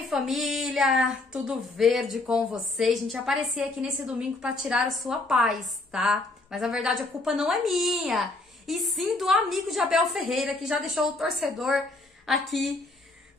aí, família? Tudo verde com vocês? A gente aparecer aqui nesse domingo para tirar a sua paz, tá? Mas na verdade a culpa não é minha, e sim do amigo de Abel Ferreira que já deixou o torcedor aqui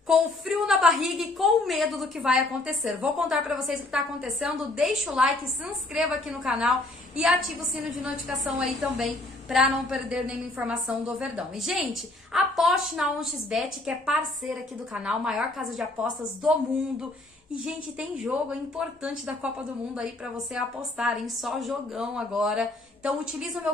com frio na barriga e com medo do que vai acontecer. Vou contar para vocês o que está acontecendo. Deixa o like, se inscreva aqui no canal e ativa o sino de notificação aí também para não perder nenhuma informação do Verdão. E gente, aposte na 1xBet, que é parceira aqui do canal, maior casa de apostas do mundo. E gente, tem jogo importante da Copa do Mundo aí para você apostar, em só jogão agora. Então utilize o meu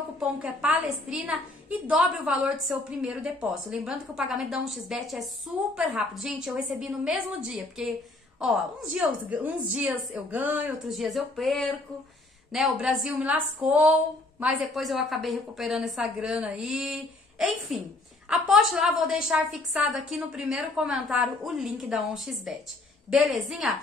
cupom que é Palestrina e dobre o valor do seu primeiro depósito. Lembrando que o pagamento da 1xBet é super rápido. Gente, eu recebi no mesmo dia, porque, ó, uns dias, uns dias eu ganho, outros dias eu perco, né? O Brasil me lascou, mas depois eu acabei recuperando essa grana aí. Enfim, aposte lá, vou deixar fixado aqui no primeiro comentário o link da 1xBet. Belezinha?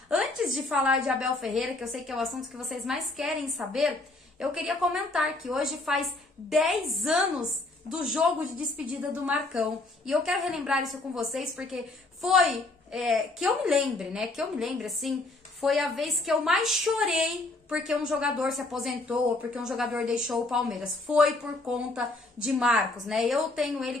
Antes de falar de Abel Ferreira, que eu sei que é o assunto que vocês mais querem saber, eu queria comentar que hoje faz 10 anos do jogo de despedida do Marcão. E eu quero relembrar isso com vocês porque foi é, que eu me lembre, né? Que eu me lembre assim, foi a vez que eu mais chorei porque um jogador se aposentou ou porque um jogador deixou o Palmeiras. Foi por conta de Marcos, né? Eu tenho ele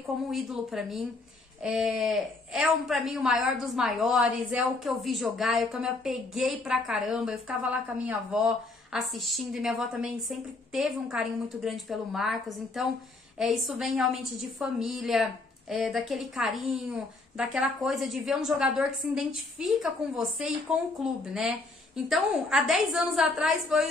como ídolo para mim. É, é um para mim o maior dos maiores, é o que eu vi jogar, é o que eu me apeguei pra caramba. Eu ficava lá com a minha avó assistindo e minha avó também sempre teve um carinho muito grande pelo Marcos. Então, é, isso vem realmente de família, é, daquele carinho, daquela coisa de ver um jogador que se identifica com você e com o clube, né? Então, há 10 anos atrás foi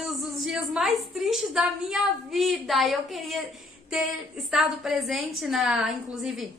os, os dias mais tristes da minha vida. Eu queria ter estado presente na, inclusive,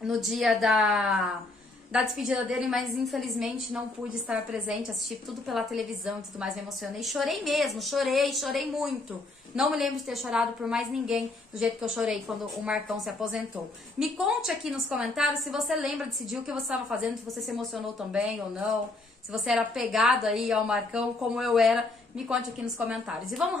no dia da da despedida dele, mas infelizmente não pude estar presente, assisti tudo pela televisão e tudo mais, me emocionei. Chorei mesmo, chorei, chorei muito. Não me lembro de ter chorado por mais ninguém do jeito que eu chorei quando o Marcão se aposentou. Me conte aqui nos comentários se você lembra desse dia, o que você estava fazendo, se você se emocionou também ou não. Se você era pegado aí ao Marcão, como eu era, me conte aqui nos comentários. E vamos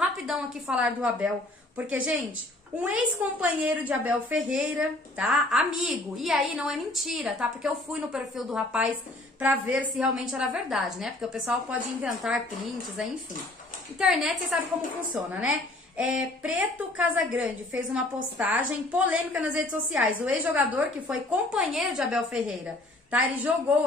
rapidão aqui falar do Abel, porque, gente, um ex-companheiro de Abel Ferreira, tá? Amigo. E aí não é mentira, tá? Porque eu fui no perfil do rapaz pra ver se realmente era verdade, né? Porque o pessoal pode inventar prints, enfim. Internet, vocês sabem como funciona, né? É, Preto Casagrande fez uma postagem polêmica nas redes sociais. O ex-jogador que foi companheiro de Abel Ferreira, tá? Ele jogou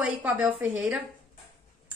aí com Abel Ferreira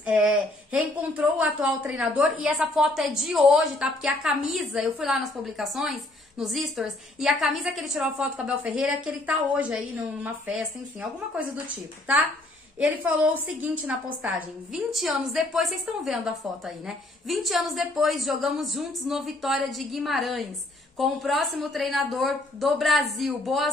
é, reencontrou o atual treinador e essa foto é de hoje, tá? Porque a camisa, eu fui lá nas publicações, nos stories, e a camisa que ele tirou a foto com a Bel Ferreira é que ele tá hoje aí numa festa, enfim, alguma coisa do tipo, tá? Ele falou o seguinte na postagem: 20 anos depois, vocês estão vendo a foto aí, né? 20 anos depois, jogamos juntos no Vitória de Guimarães, com o próximo treinador do Brasil. Boa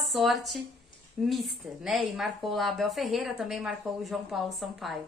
sorte, Mister, né? E marcou lá a Bel Ferreira, também marcou o João Paulo Sampaio.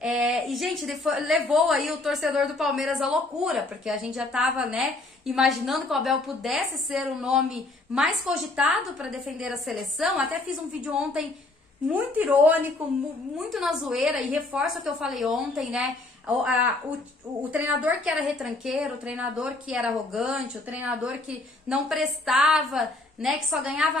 É, e, gente, levou aí o torcedor do Palmeiras à loucura, porque a gente já tava, né, imaginando que o Abel pudesse ser o nome mais cogitado para defender a seleção. Até fiz um vídeo ontem muito irônico, muito na zoeira, e reforço o que eu falei ontem, né? O, a, o, o, treinador que era retranqueiro, o treinador que era arrogante, o treinador que não prestava né, que só ganhava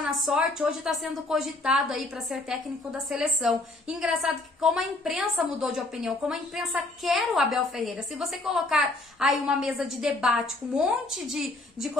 na sorte, hoje está sendo cogitado aí para ser técnico da seleção. engraçado que como a imprensa mudou de opinião, como a imprensa quer o Abel Ferreira, se você colocar aí uma mesa de debate com um monte de, de,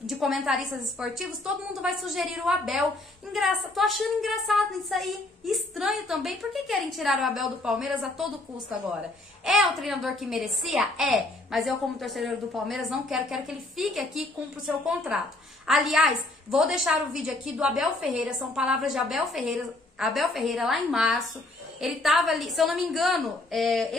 de comentaristas esportivos, todo mundo vai sugerir o Abel. Engraçado, tô achando engraçado isso aí, estranho também. Por que querem tirar o Abel do Palmeiras a todo custo agora? É o treinador que merecia? É, mas eu como torcedor do Palmeiras não quero, quero que ele fique aqui e cumpra o seu contrato. Aliás, Vou deixar o vídeo aqui do Abel Ferreira, são palavras de Abel Ferreira, Abel Ferreira lá em março. Ele tava ali, se eu não me engano, é,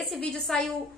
esse vídeo saiu,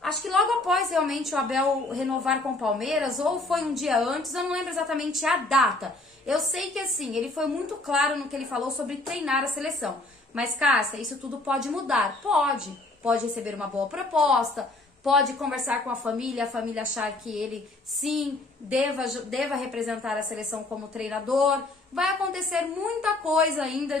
acho que logo após realmente o Abel renovar com o Palmeiras, ou foi um dia antes, eu não lembro exatamente a data. Eu sei que assim, ele foi muito claro no que ele falou sobre treinar a seleção. Mas, Cássia, isso tudo pode mudar? Pode. Pode receber uma boa proposta, pode conversar com a família, a família achar que ele sim deva, deva representar a seleção como treinador. Vai acontecer muita coisa ainda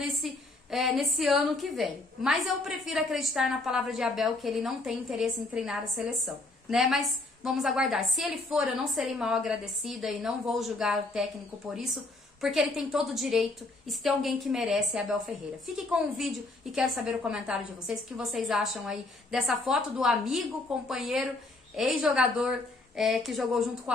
nesse, é, nesse ano que vem. Mas eu prefiro acreditar na palavra de Abel que ele não tem interesse em treinar a seleção. Né? Mas vamos aguardar. Se ele for, eu não serei mal agradecida e não vou julgar o técnico por isso, porque ele tem todo o direito. E se tem alguém que merece é Abel Ferreira. Fique com o vídeo e quero saber o comentário de vocês. O que vocês acham aí dessa foto do amigo, companheiro, ex-jogador é, que jogou junto com o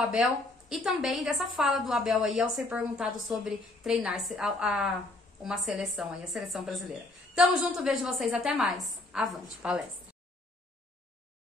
Abel. E também dessa fala do Abel aí ao ser perguntado sobre treinar a, a uma seleção aí, a seleção brasileira. Tamo junto, vejo vocês até mais. Avante, palestra.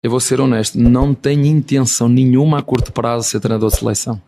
Eu vou ser honesto, não tenho intenção nenhuma a curto prazo de ser treinador de seleção.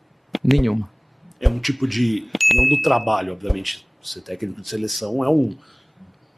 Nenhuma. É um tipo de. Não do trabalho, obviamente. Ser técnico de seleção é um.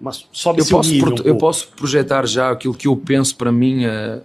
Mas sobe eu posso, um eu posso projetar já aquilo que eu penso para mim a,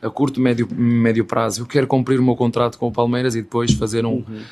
a curto, médio, médio prazo. Eu quero cumprir o meu contrato com o Palmeiras e depois fazer um, uhum.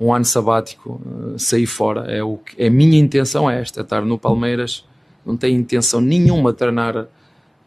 um ano sabático, uh, sair fora. É, o, é a minha intenção é esta, é estar no Palmeiras. Não tenho intenção nenhuma de treinar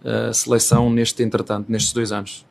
a seleção neste entretanto, nestes dois anos.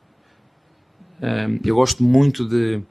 Um, eu gosto muito de,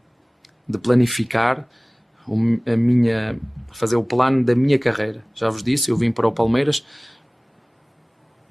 de planificar a minha, fazer o plano da minha carreira. Já vos disse, eu vim para o Palmeiras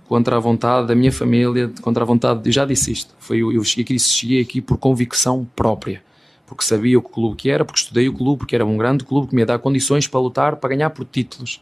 contra a vontade da minha família, contra a vontade, eu já disse isto, foi, eu cheguei aqui, cheguei aqui por convicção própria, porque sabia o que clube que era, porque estudei o clube, porque era um grande clube que me ia dar condições para lutar, para ganhar por títulos.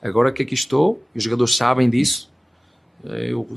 Agora que aqui estou, os jogadores sabem disso, eu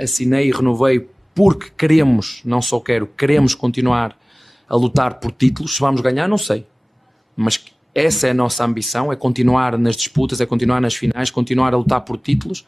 assinei e renovei porque queremos, não só quero, queremos continuar a lutar por títulos. Se vamos ganhar, não sei. Mas essa é a nossa ambição, é continuar nas disputas, é continuar nas finais, continuar a lutar por títulos.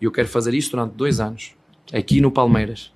E eu quero fazer isso durante dois anos, aqui no Palmeiras.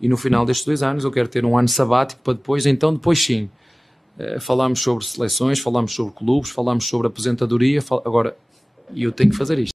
E no final destes dois anos eu quero ter um ano sabático para depois, então depois sim, eh, falamos sobre seleções, falamos sobre clubes, falamos sobre aposentadoria, agora eu tenho que fazer isto.